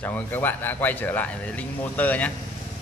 Chào mừng các bạn đã quay trở lại với Linh Motor nhé.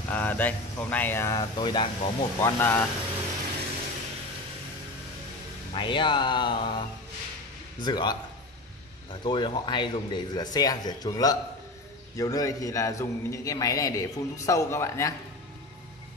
À, Đây hôm nay à, tôi đang có một con à, Máy à, rửa. À, tôi họ hay dùng để rửa xe, rửa chuồng lợn. Nhiều nơi thì là dùng những cái máy này để phun thuốc sâu các bạn nhé.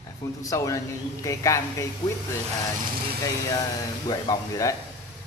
À, Phun thuốc sâu là những cây cam, cây quýt rồi là những cái cây à, bưởi bòng gì đấy.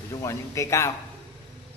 Nói chung là những cây cao.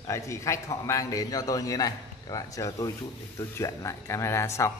Đấy thì khách họ mang đến cho tôi như thế này các bạn chờ tôi chút để tôi chuyển lại camera sau.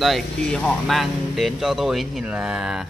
Đây, khi họ mang đến cho tôi thì là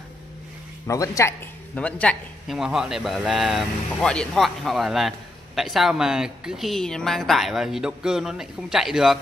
nó vẫn chạy, nó vẫn chạy. Nhưng mà họ lại bảo là, họ gọi điện thoại, họ bảo là tại sao mà cứ khi mang tải vào thì động cơ nó lại không chạy được?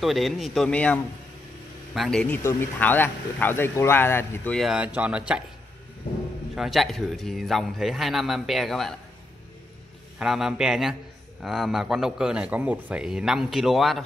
Tôi đến thì tôi mới um, mang đến thì tôi mới tháo ra, tôi tháo dây cô loa ra thì tôi uh, cho nó chạy. Cho nó chạy thử thì dòng thấy 25 ampe các bạn ạ. 25A nhá. À, mà con động cơ này có 1,5 kW thôi.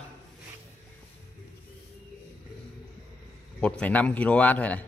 1,5 kW thôi này.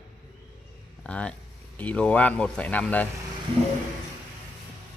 Đấy, kW 1,5 đây.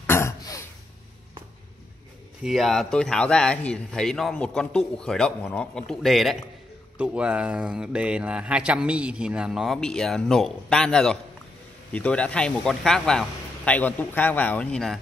Thì à, tôi tháo ra ấy, thì thấy nó một con tụ khởi động của nó con tụ đề đấy. Tụ à, đề là 200 mi thì là nó bị à, nổ tan ra rồi. Thì tôi đã thay một con khác vào thay con tụ khác vào thì là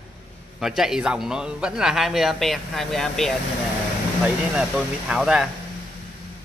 nó chạy dòng nó vẫn là 20 ampe 20 ampe thì là thấy thế là tôi mới tháo ra.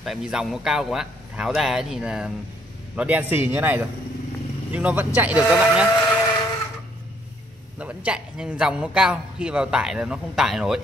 Tại vì dòng nó cao quá. Tháo ra thì là nó đen xì như thế này rồi. Nhưng nó vẫn chạy được các bạn nhé. Nó vẫn chạy, nhưng dòng nó cao. Khi vào tải là nó không tải nổi.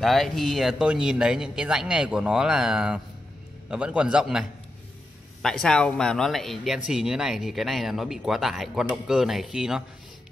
Đấy, thì à, tôi nhìn thấy những cái rãnh này của nó là nó vẫn còn rộng này. Tại sao mà nó lại đen xì như thế này? Thì cái này là nó bị quá tải. Con động cơ này khi nó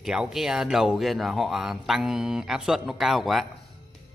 kéo cái à, đầu kia là họ tăng áp suất nó cao quá.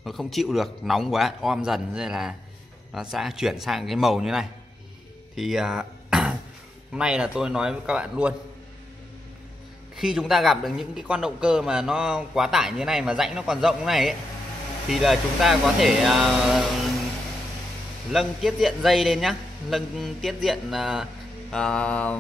Nó không chịu được nóng quá om dần rồi là nó sẽ chuyển sang cái màu như này. Thì à, hôm nay là tôi nói với các bạn luôn. Khi chúng ta gặp được những cái con động cơ mà nó quá tải như này mà rãnh nó còn rộng như này ấy, thì là chúng ta có thể à, uh, lâng tiết diện dây lên nhá. Lâng tiết diện uh, uh,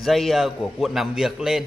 dây uh, của cuộn làm việc lên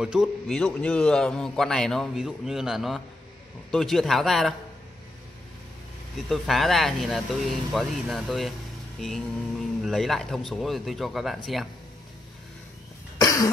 một chút. Ví dụ như ờ, con này nó ví dụ như là nó tôi chưa tháo ra đâu. Thì tôi phá ra thì là tôi có gì là tôi thì lấy lại thông số rồi tôi cho các bạn xem.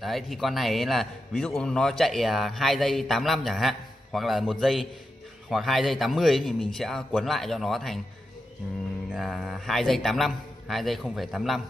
Đấy thì con này là ví dụ nó chạy à, 2 giây 85 chẳng hạn hoặc là một giây hoặc 2 giây 80 thì mình sẽ cuốn lại cho nó thành 2 à, giây 85 2 giây 0,85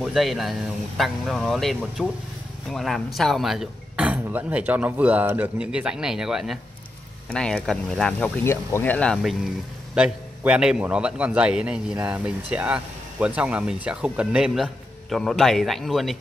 mỗi giây là tăng cho nó lên một chút. Nhưng mà làm sao mà vẫn phải cho nó vừa được những cái rãnh này nha các bạn nhé. Cái này cần phải làm theo kinh nghiệm có nghĩa là mình đây que nêm của nó vẫn còn dày này thì là mình sẽ cuốn xong là mình sẽ không cần nêm nữa. Cho nó đầy rãnh luôn đi.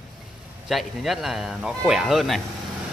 Chạy thứ nhất là nó khỏe hơn này.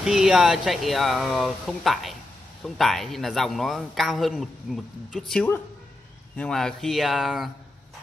Khi uh, chạy uh, không tải không tải thì là dòng nó cao hơn một một chút xíu đó nhưng mà khi uh,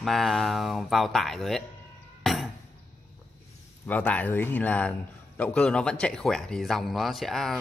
mà vào tải rồi ấy vào tải rồi thì là động cơ nó vẫn chạy khỏe thì dòng nó sẽ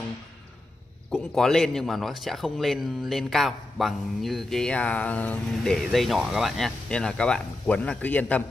cũng có lên nhưng mà nó sẽ không lên lên cao bằng như cái à, để dây nhỏ các bạn nhé. Nên là các bạn quấn là cứ yên tâm.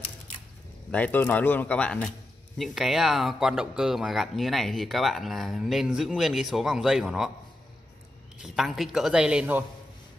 Đấy tôi nói luôn với các bạn này những cái à, con động cơ mà gặp như thế này thì các bạn là nên giữ nguyên cái số vòng dây của nó. Chỉ tăng kích cỡ dây lên thôi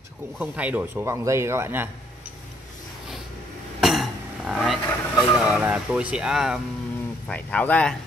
chứ cũng không thay đổi số vòng dây các bạn nha. Đấy, bây giờ là tôi sẽ phải tháo ra.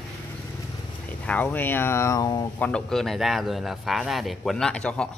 Phải tháo cái ờ, con động cơ này ra rồi là phá ra để quấn lại cho họ.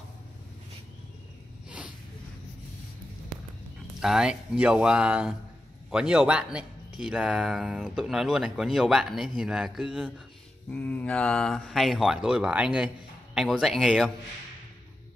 Đấy nhiều ờ, có nhiều bạn đấy thì là tôi nói luôn này có nhiều bạn đấy thì là cứ uh, hay hỏi tôi bảo anh ơi anh có dạy nghề không?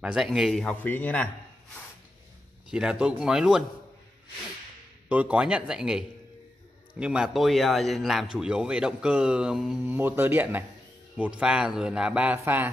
Mà dạy nghề thì học phí như thế nào? Thì là tôi cũng nói luôn tôi có nhận dạy nghề nhưng mà tôi à, làm chủ yếu về động cơ motor điện này. Một pha rồi là ba pha.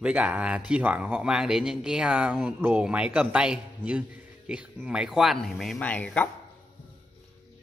Với cả thi thoảng họ mang đến những cái à, đồ máy cầm tay như cái máy khoan này, máy mài góc.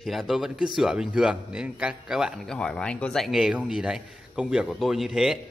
Thì là tôi vẫn cứ sửa bình thường. Nên các các bạn cứ hỏi vào anh có dạy nghề không thì đấy, công việc của tôi như thế.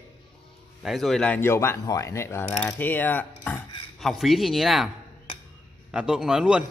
Đấy, rồi là nhiều bạn hỏi này bảo là thế à, học phí thì như thế nào? Là tôi cũng nói luôn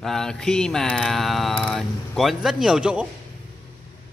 à, khi mà có rất nhiều chỗ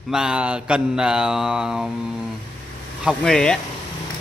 mà cần à, học nghề ấy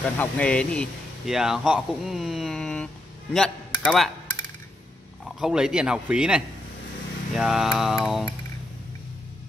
cần học nghề thì thì à, họ cũng nhận các bạn. Họ không lấy tiền học phí này. Thì, à,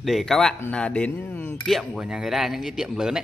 để các bạn à, đến tiệm của nhà người ta những cái tiệm lớn ấy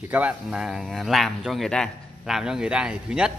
thì các bạn à, làm cho người ta. Làm cho người ta thì thứ nhất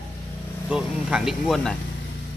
tôi cũng khẳng định luôn này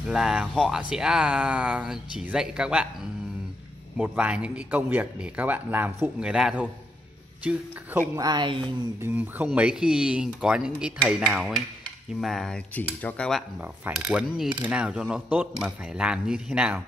là họ sẽ à, chỉ dạy các bạn ừ, một vài những cái công việc để các bạn làm phụ người ta thôi. Chứ không ai không mấy khi có những cái thầy nào ấy nhưng mà chỉ cho các bạn bảo phải quấn như thế nào cho nó tốt mà phải làm như thế nào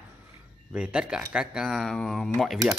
về tất cả các uh, mọi việc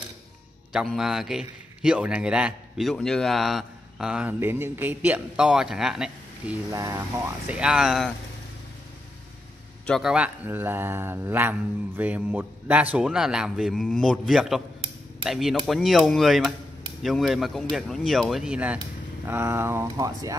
trong uh, cái hiệu nhà người ta. Ví dụ như uh, uh, đến những cái tiệm to chẳng hạn ấy thì là họ sẽ uh, cho các bạn là làm về một đa số là làm về một việc thôi. Tại vì nó có nhiều người mà nhiều người mà công việc nó nhiều ấy thì là à, họ sẽ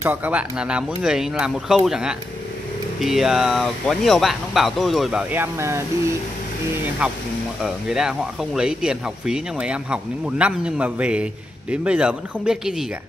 cho các bạn là làm mỗi người làm một khâu chẳng hạn. Thì à, có nhiều bạn cũng bảo tôi rồi bảo em à, đi, đi học ở người ta họ không lấy tiền học phí nhưng mà em học đến một năm nhưng mà về đến bây giờ vẫn không biết cái gì cả.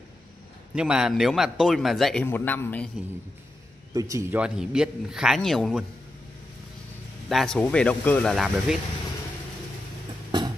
Nhưng mà nếu mà tôi mà dạy một năm ấy thì tôi chỉ cho thì biết khá nhiều luôn. Đa số về động cơ là làm được hết.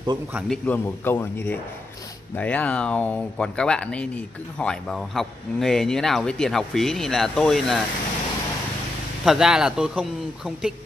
Tôi cũng khẳng định luôn một câu là như thế. Đấy à, còn các bạn ấy thì cứ hỏi bảo học nghề như thế nào với tiền học phí thì là tôi là, thật ra là tôi không không thích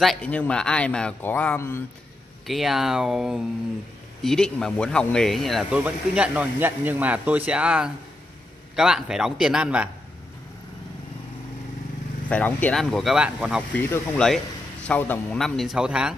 dạy, nhưng mà ai mà có cái à, ý định mà muốn học nghề thì là tôi vẫn cứ nhận thôi. Nhận nhưng mà tôi sẽ, các bạn phải đóng tiền ăn vào phải đóng tiền ăn của các bạn còn học phí tôi không lấy. Sau tầm 5 đến 6 tháng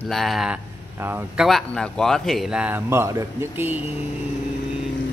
là uh, các bạn là có thể là mở được những cái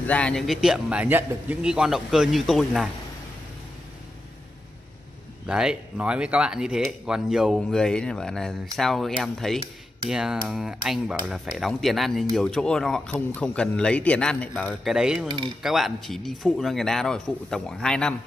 ra những cái tiệm mà nhận được những cái con động cơ như tôi là. Đấy nói với các bạn như thế. Còn nhiều người bảo là sao em thấy thì ờ, anh bảo là phải đóng tiền ăn thì nhiều chỗ nó không không cần lấy tiền ăn ấy. Bảo cái đấy các bạn chỉ đi phụ cho người ta thôi phụ tầm khoảng 2 năm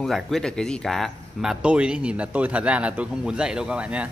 không giải quyết được cái gì cả. Mà tôi ấy, thì là tôi thật ra là tôi không muốn dạy đâu các bạn nhé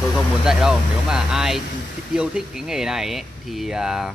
tôi không muốn dạy đâu. Nếu mà ai yêu thích cái nghề này ấy, thì à,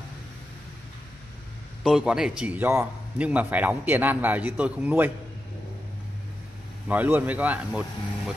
tôi có thể chỉ cho nhưng mà phải đóng tiền ăn vào chứ tôi không nuôi. Nói luôn với các bạn một một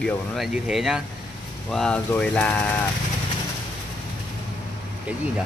điều nó là như thế nhá. Và rồi là cái gì nhỉ?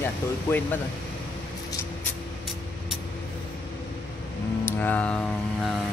Là nhỉ? Tôi quên mất rồi. Ừ, à, à,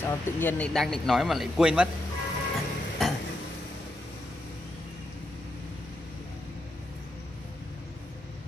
sao tự nhiên lại đang định nói mà lại quên mất?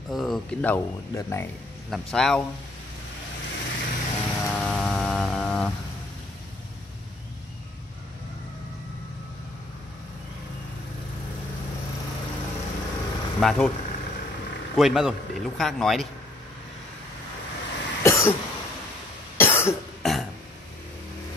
Ờ cái đầu đợt này làm sao? Mà thôi quên mất rồi để lúc khác nói đi.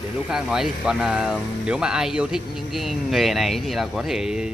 Để lúc khác nói đi còn à, nếu mà ai yêu thích những cái nghề này thì là có thể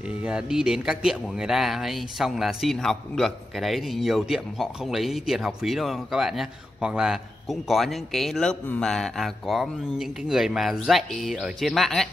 thì à, đi đến các tiệm của người ta hay xong là xin học cũng được. Cái đấy thì nhiều tiệm họ không lấy tiền học phí đâu các bạn nhé hoặc là cũng có những cái lớp mà à có những cái người mà dạy ở trên mạng ấy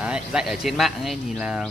đấy dạy ở trên mạng ấy thì là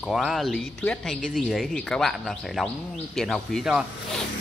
có lý thuyết hay cái gì đấy thì các bạn là phải đóng tiền học phí cho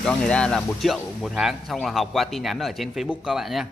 cho người ta là một triệu một tháng xong là học qua tin nhắn ở trên Facebook các bạn nhé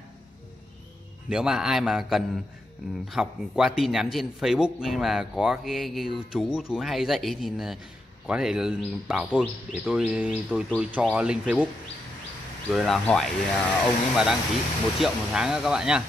nếu mà ai mà cần ừ, học qua tin nhắn trên Facebook nhưng mà có cái, cái chú chú hay dạy thì có thể bảo tôi để tôi tôi tôi cho link Facebook. Rồi là hỏi à, ông ấy mà đăng ký một triệu một tháng các bạn nhá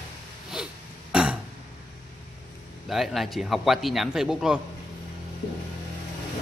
đấy là chỉ học qua tin nhắn Facebook thôi.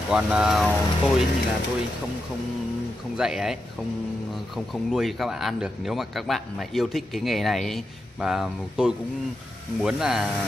Còn uh, tôi thì là tôi không không không dạy ấy không không không nuôi các bạn ăn được. Nếu mà các bạn mà yêu thích cái nghề này ấy, mà tôi cũng muốn là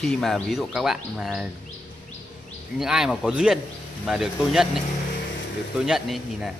khi mà ví dụ các bạn mà những ai mà có duyên mà được tôi nhận ấy, được tôi nhận ấy thì là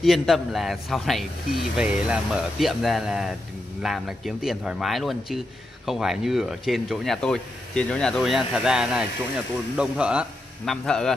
yên tâm là sau này khi về là mở tiệm ra là làm là kiếm tiền thoải mái luôn. Chứ không phải như ở trên chỗ nhà tôi. Trên chỗ nhà tôi nha thật ra là chỗ nhà tôi đông thợ lắm năm thợ cơ.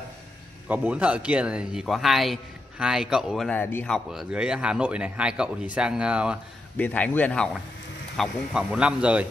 Có bốn thợ kia thì có hai hai cậu là đi học ở dưới Hà Nội này hai cậu thì sang uh, bên Thái Nguyên học này. Học cũng khoảng một năm rồi.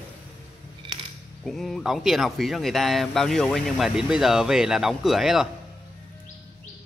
Cũng đóng tiền học phí cho người ta bao nhiêu ấy nhưng mà đến bây giờ về là đóng cửa hết rồi.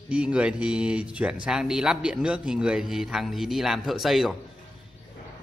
Đi người thì chuyển sang đi lắp điện nước thì người thì thằng thì đi làm thợ xây rồi.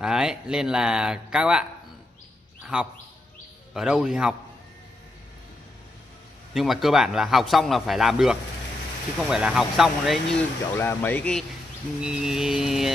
Đấy nên là các bạn học. Ở đâu thì học. Nhưng mà cơ bản là học xong là phải làm được. Chứ không phải là học xong đấy như kiểu là mấy cái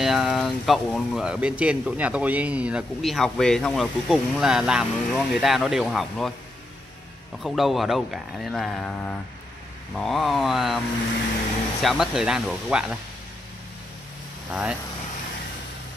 à, cậu ở bên trên chỗ nhà tôi ấy, là cũng đi học về xong là cuối cùng là làm cho người ta nó đều hỏng thôi. Nó không đâu vào đâu cả, nên là nó sẽ mất thời gian của các bạn thôi. Đấy.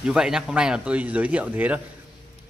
Như vậy nhá, hôm nay là tôi giới thiệu thế thôi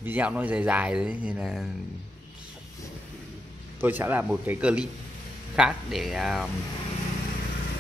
video nó dài dài đấy thì là tôi sẽ làm một cái clip khác để uh,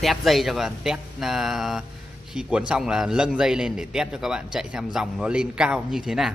test dây cho các bạn. Test uh, khi cuốn xong là lâng dây lên để test cho các bạn chạy xem dòng nó lên cao như thế nào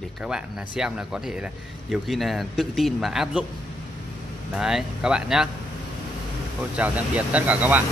để các bạn là xem là có thể là nhiều khi là tự tin và áp dụng. Đấy các bạn nhá. Ô, chào tạm biệt tất cả các bạn.